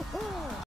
Woohoo!